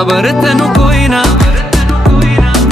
ਖਬਰ ਤੈਨੂੰ ਕੋਈ ਨਾ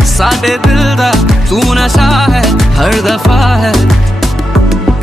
ਸਾਡੇ ਦਿਲ ਦਾ ਤੂੰ ਨਸ਼ਾ ਹੈ ਹਰ ਦਫਾ ਹੈ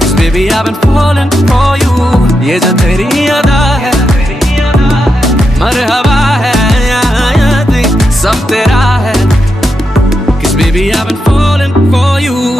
Cause baby I've been falling for you ये जो तेरी अदा है मरहबा है या, या, दी, सब तेरा है Cause baby I've been falling for you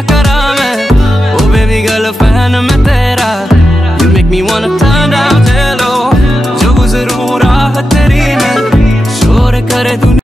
ना करा मैं। ओ बेबी गर्ल फ़ैन मैं तेरा। You make me wanna turn down hello जो गुजरूं, राह तेरी मैं। शोर करे दुनिया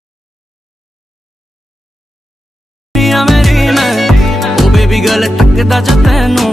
मेरी मैं। ओ बेबी गर्ल तकदा जो तैनू।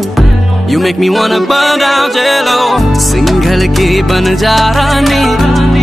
You make me wanna burn down jello single की बन जा रानी।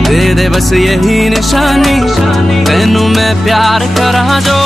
दे दे बस यही निशानी। तेनू मैं प्यार करा जो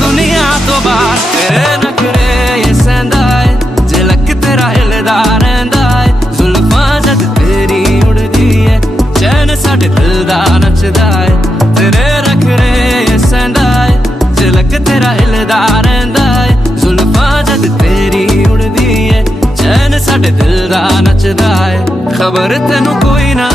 दुनिया तो बाहर। ਤੇਰੇ ਨਖਰੇ ਇਹ ਸੈਂਦਾ ਏ। ਜਲਕ ਤੇਰਾ ਹਿਲਦਾ ਰਹਿੰਦਾ ਏ। ਜ਼ੁਲਫਾਂ ਜਦ ਤੇਰੀ ਉੜਦੀ ਏ। ਚੈਨ ਸਾਡੇ ਦਿਲ ਦਾ ਨੱਚਦਾ ਏ। ਤੇਰੇ ਨਖਰੇ ਇਹ ਸੈਂਦਾ ਏ। ਜਲਕ ਤੇਰਾ ਹਿਲਦਾ ਰਹਿੰਦਾ ਏ। ਜ਼ੁਲਫਾਂ ਜਦ ਤੇਰੀ ਉੜਦੀ ਏ। ਚੈਨ ਸਾਡੇ ਦਿਲ ਦਾ ਨੱਚਦਾ ਏ। ਖਬਰ ਤੈਨੂੰ ਕੋਈ ਨਾ,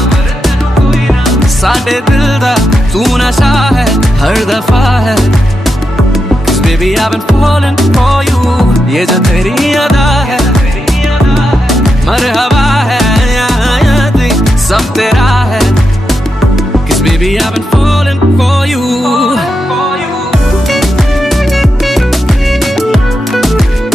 ਸਾਡੇ ਦਿਲ ਦਾ ਤੂੰ ਨਸ਼ਾ ਹੈ। ਹਰ ਦਫਾ ਹੈ। I've been falling for you ये जो तेरी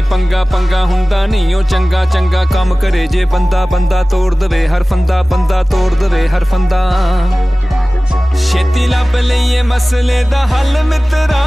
ਲਈਏ ਪੰਗਾ ਪੰਗਾ ਹੁੰਦਾ ਨਹੀਂ ਉਹ ਚੰਗਾ ਚੰਗਾ ਕੰਮ ਕਰੇ। ਜੇ ਬੰਦਾ ਬੰਦਾ ਤੋੜ ਦਵੇ, ਹਰ ਫੰਦਾ ਬੰਦਾ ਤੋੜ ਦਵੇ, ਹਰ ਫੰਦਾ। ਛੇਤੀ ਲੱਭ ਲਈਏ ਮਸਲੇ ਦਾ ਹੱਲ ਮਿੱਤਰਾ।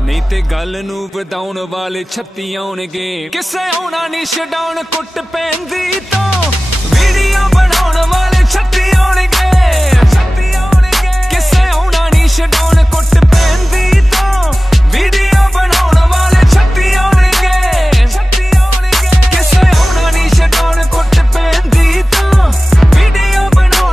ਨਹੀਂ ਤੇ ਗੱਲ ਨੂੰ ਵਧਾਉਣ ਵਾਲੇ ਛੱਤੀ ਆਉਣਗੇ। ਕਿਸੇ ਆਉਣਾ ਨਹੀਂ ਛਡਾਉਣ ਕੁੱਟ ਪੈਂਦੀ ਤੋਂ। ਵੀਡੀਓ ਬਣਾਉਣ ਵਾਲੇ ਛੱਤੀ ਆਉਣਗੇ। ਛੱਤੀ ਆਉਣਗੇ। ਕਿਸੇ ਆਉਣਾ ਨਹੀਂ ਛਡਾਉਣ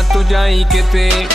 ਨਾ ਤੂੰ ਜਾਈ ਕਿਤੇ?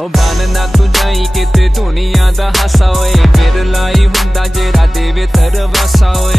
ਹੋ ਬਨ ਨਾ ਤੂੰ ਜਾਈ ਕਿਤੇ? ਦੁਨੀਆ ਦਾ ਹਾਸਾ ਓਏ, ਫਿਰ ਲਾਈ ਹੁੰਦਾ ਜਿਹੜਾ ਦੇਵੇ ਤਰਵਾਸਾ ਓਏ।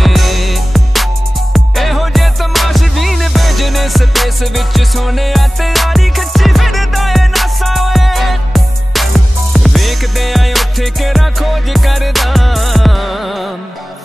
ਇਹੋ ਜੇ ਤਮਾਸ਼ਬੀਨ ਬਿਜ਼ਨਸ ਸਪੇਸ ਵਿੱਚ ਸੋਹਣਿਆ ਤੇ ਯਾਰੀ ਖੱਚੀ ਫਿਰਦਾ ਏ ਨਾਸਾ ਓਏ। ਵੇਖਦੇ ਆਏ ਉੱਥੇ ਕਿਹੜਾ ਖੋਜ ਕਰਦਾ।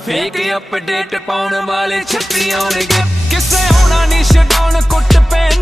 ਫੇਕ ਅਪਡੇਟ ਪਾਉਣ ਵਾਲੇ ਛੱਤੀ ਆਉਣਗੇ ਕਿਸੇ ਹੋਣਾ ਨਹੀਂ ਛਡਾਉਣ ਕੁੱਟ ਪੈਣ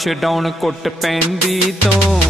ਛਡਾਉਣ ਕੁੱਟ ਪੈਂਦੀ ਤੋਂ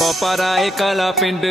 ਬਾਪਾ ਰਾਏ ਕਲਾ ਪਿੰਡ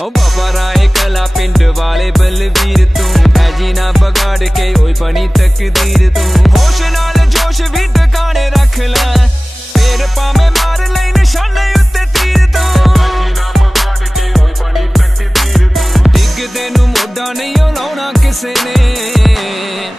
ਓ ਬਾਬਾ ਰਾਏ ਕਲਾ ਪਿੰਡ ਵਾਲੇ ਬਲਵੀਰ ਤੂੰ ਹੈ ਜੀ ਨਾ ਬਗਾੜ ਕੇ ਓਏ ਬਣੀ ਤਕਦੀਰ ਤੂੰ ਹੋਸ਼ ਨਾਲ ਜੋਸ਼ ਵੀ ਟਿਕਾਣੇ ਰੱਖ ਲੈ ਫੇਰ ਪਾਵੇਂ ਲਾਉਣਾ ਨੇ।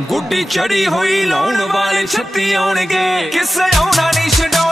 ਗੁੱਡੀ ਚੜੀ ਹੋਈ ਲਾਉਣ ਵਾਲੇ ਛੱਤੀ ਆਉਣਗੇ। ਕਿਸੇ ਆਉਣਾ ਨਹੀਂ ਛਡਾਉਣ।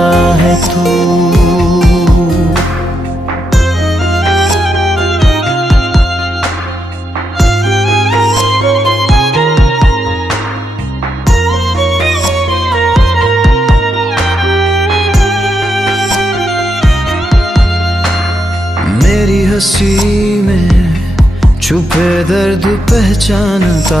पहचानता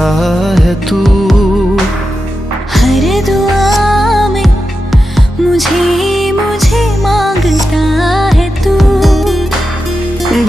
है तू। हर दुआ में मुझे मुझे माँगता है तू।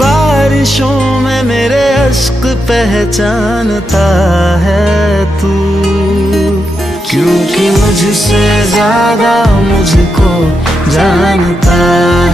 बारिशों में मेरे अश्क पहचानता है तू। क्योंकि मुझसे ज़्यादा मुझको जानता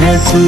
है तू।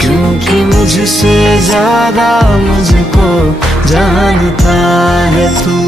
क्योंकि मुझसे ज़्यादा मुझको जानता है तू।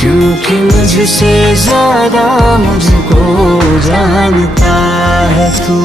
क्योंकि मुझसे ज़्यादा मुझको जानता है तू।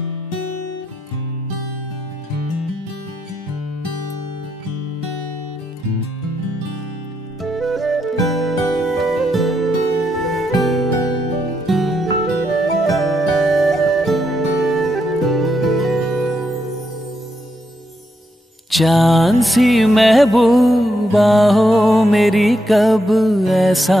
चाँद सी महबूबा हो मेरी, कब ऐसा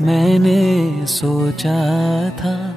मैंने सोचा था।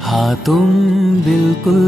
हाँ तुम बिल्कुल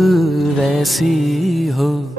वैसी हो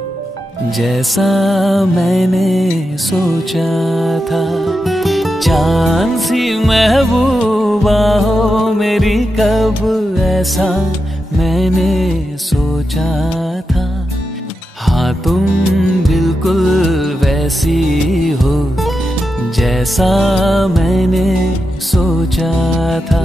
जैसा मैंने सोचा था। चाँद सी महबूबा हो मेरी, कब ऐसा मैंने सोचा था। हाँ तुम बिल्कुल वैसी हो, जैसा मैंने सोचा था।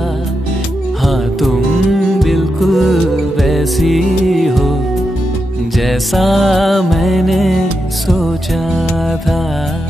हाँ तुम बिल्कुल वैसी हो, जैसा मैंने सोचा था।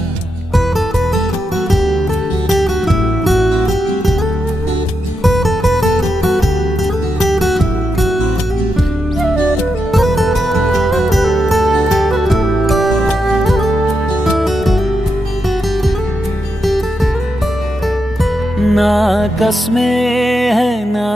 ना कस में है, ना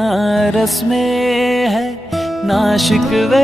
रस में है, ना शिकवे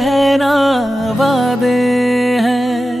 है, ना वादे हैं।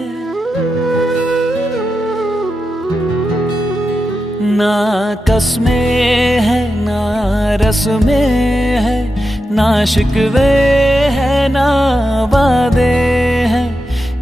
ना कस में है, ना रस में है, ना शिकवे है, ना वादे हैं।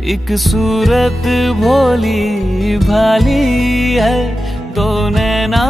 एक सूरत भोली भाली है दो नैना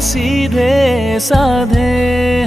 सीधे साधे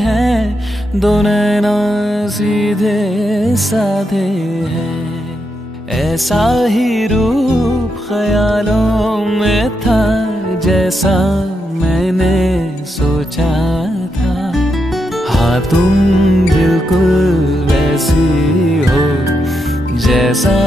हैं। दो नैना सीधे साधे हैं। ऐसा ही रूप ख्यालों में था, जैसा मैंने सोचा था। हाँ तुम बिल्कुल वैसी हो, जैसा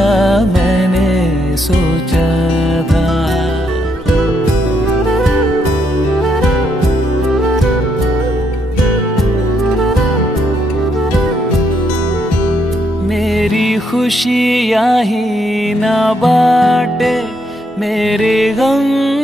मैंने सोचा था। खुशियाँ ही ना बाटे, मेरे गम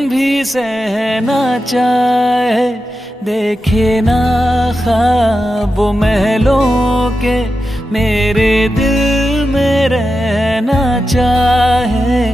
भी सहना चाहे। देखे ना खाब महलों के, मेरे दिल में रहना चाहे।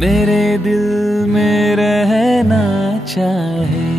मेरे दिल में रहना चाहे।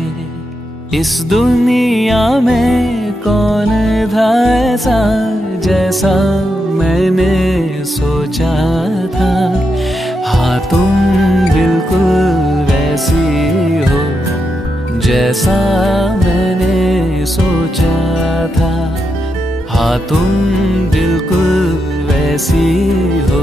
इस दुनिया में कौन था ऐसा जैसा मैंने सोचा था। हाँ तुम बिल्कुल वैसी हो जैसा मैंने सोचा था। हाँ तुम बिल्कुल वैसी हो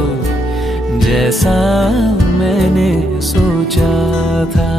जैसा मैंने सोचा था।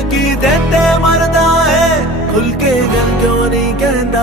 की देते मरदा है। खुल के गल क्यों नहीं कहता?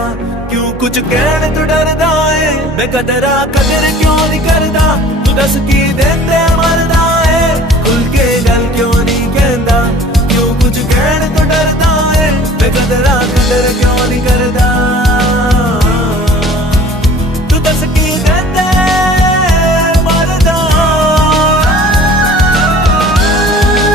क्यों कुछ कहने तो डरदा है? मैं कदरा कदर क्यों नहीं करदा तू दस की देते मरदा है। खुल के गल क्यों नहीं कहता? क्यों कुछ कहने तो डरदा है? मैं कदरा कदर क्यों नहीं करदा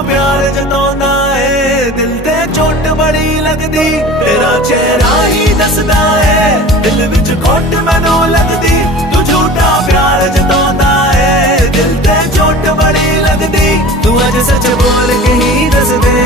ਪਿਆਰ ਜਤਾਉਂਦਾ ਏ ਦਿਲ ਤੇ ਚੋਟ ਬੜੀ ਲੱਗਦੀ ਤੇਰਾ ਚਿਹਰਾ ਹੀ ਦੱਸਦਾ ਏ ਦਿਲ ਵਿੱਚ ਖੋਟ ਮੈਨੂੰ ਲੱਗਦੀ ਤੂੰ ਝੂਠਾ ਪਿਆਰ ਜਤਾਉਂਦਾ ਏ ਦਿਲ ਤੇ ਚੋਟ ਬੜੀ ਲੱਗਦੀ ਤੂੰ ਅੱਜ ਸੱਚ ਬੋਲ ਕੇ ਹੀ ਦੱਸ ਦੇ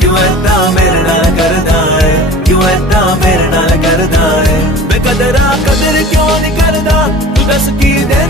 ਕਿਉਂ ਏਦਾਂ ਮੇਰੇ ਨਾਲ ਕਰਦਾ ਏ ਕਿਉਂ ਏਦਾਂ ਮੇਰੇ ਨਾਲ ਕਰਦਾ ਏ ਮੈਂ ਕਦਰਾਂ ਕਦਰ ਕਿਉਂ ਨਹੀਂ ਕਰਦਾ ਤੂੰ ਦੱਸ ਕੀ ਦਿੰਦੇ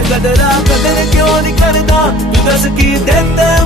ਕਦਰਾਂ ਕਦਰ ਕਿਉਂ ਨਹੀਂ ਕਰਦਾ? ਤੂੰ ਦੱਸ ਕੀ ਦਿੰਦਾ?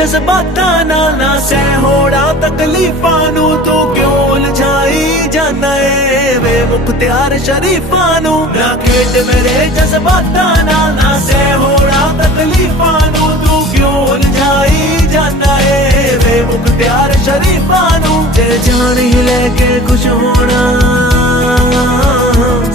ਜਜ਼ਬਾਤਾਂ ਨਾਲ ਨਾ ਸਹਿ ਹੋੜਾ, ਤਕਲੀਫਾਂ ਨੂੰ ਤੂੰ ਕਿਉਂ ਉਲਝਾਈ ਜਾਂਦਾ ਏ? ਵੇ ਮੁਖਤਿਆਰ ਸ਼ਰੀਫਾਂ ਨੂੰ ਨਾ ਖੇਡ ਮੇਰੇ ਜਜ਼ਬਾਤਾਂ ਨਾਲ ਨਾ ਸਹਿ ਹੋੜਾ, ਤਕਲੀਫਾਂ ਨੂੰ ਤੂੰ ਕਿਉਂ ਉਲਝਾਈ ਜਾਂਦਾ ਏ ਵੇ ਮੁਖਤਿਆਰ ਸ਼ਰੀਫਾਂ ਨੂੰ ਜੇ ਜਾਨ ਹੀ ਲੈ ਕੇ ਖੁਸ਼ ਹੋਣਾ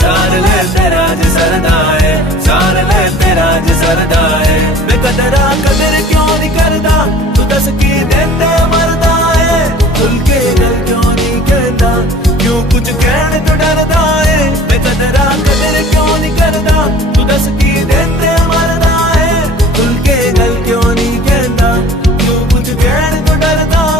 ਸਾਰ ਲੈ ਤੇਰਾ ਜ ਸਰਦਾ ਏ ਸਾਰ ਲੈ ਤੇਰਾ ਜ ਸਰਦਾ ਏ ਵੇ ਕਦਰਾ ਕਦਰ ਕਿਉਂ ਨਹੀਂ ਕਰਦਾ ਤੂੰ ਦੱਸ ਕੀ ਦਿੰਦੇ ਮਰਦਾ ਏ ਖੁੱਲ ਕੇ ਗੱਲ ਕਿਉਂ ਨਹੀਂ ਕਹਿੰਦਾ ਕਿਉਂ ਕੁਝ ਕਹਿਣ ਤੋਂ ਡਰਦਾ ਏ ਵੇ ਕਦਰਾ ਕਦਰ ਕਿਉਂ ਨਹੀਂ ਕਰਦਾ ਤੂੰ ਦੱਸ ਕੀ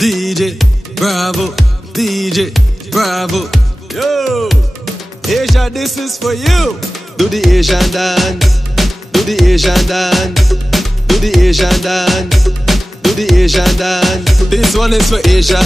DJ Bravo, DJ Bravo. Yo, Asia, this is for you. Do the Asian dance, do the Asian dance, do the Asian dance, do the Asian dance. This one is for Asia,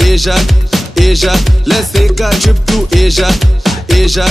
Asia, Asia. Let's take a trip to Asia, Asia,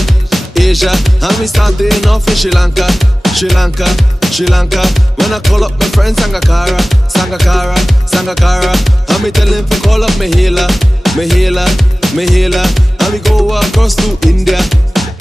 Asia. And we starting off in Sri Lanka, Sri Lanka, Sri Lanka. When I call up my friend Sangakara, Sangakara, Sangakara. And me tell him to call up Mahila, Mahila, Mahila. And we go across to India,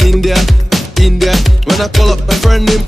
India, India. When I call up my friend named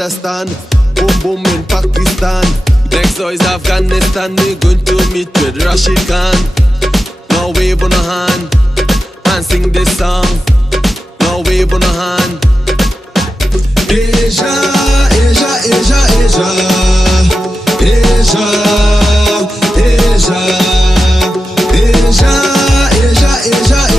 understand? Boom boom in Pakistan. Next door is Afghanistan. We're going to meet with Rashid Khan.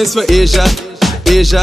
This for Asia, Asia,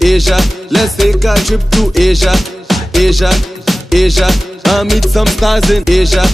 Asia. Let's take a trip to Asia, Asia, Asia. And meet some stars in Asia,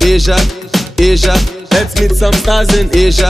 Asia, Asia. Let's meet some stars in Asia,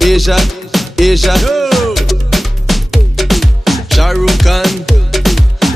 Asia, Asia. Shah Rukh Khan,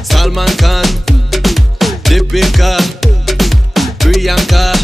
Salman Khan, Deepika, Priyanka,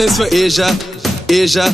one is for Asia, Asia,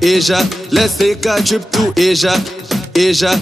Asia. Let's take a trip to Asia, Asia,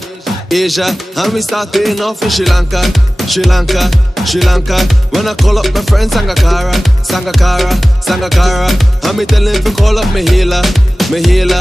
Asia. And we starting off in Sri Lanka, Sri Lanka, Sri Lanka. When I call up my friend Sangakara, Sangakara, Sangakara. And me tell him to call up Mahila, Mahila,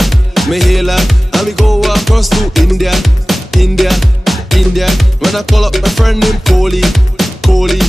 Mahila. And we go across to India, India, India. When I call up my friend named Kohli, Kohli,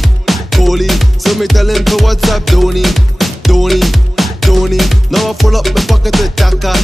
Kohli. So me tell him to WhatsApp Dhoni, Dhoni, Tony. Now I full up my pocket with Taka,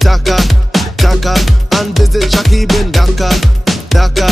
Taka, Taka, and visit Jackie Ben Daka, Daka,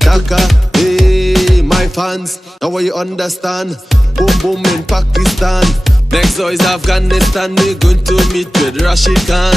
Daka. Hey, my fans, now you understand? Boom boom in Pakistan. Next door is Afghanistan. We're going to meet with Rashid Khan.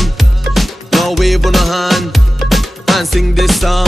Now wave on a hand and sing this song.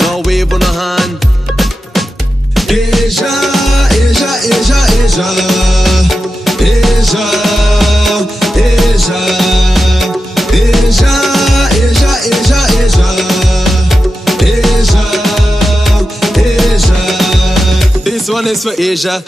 Now wave on a hand. Asia, Asia, Asia, Asia, Asia. This one is for Asia,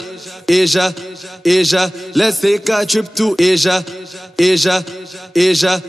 Asia, Asia. Let's take a trip to Asia, Asia, Asia.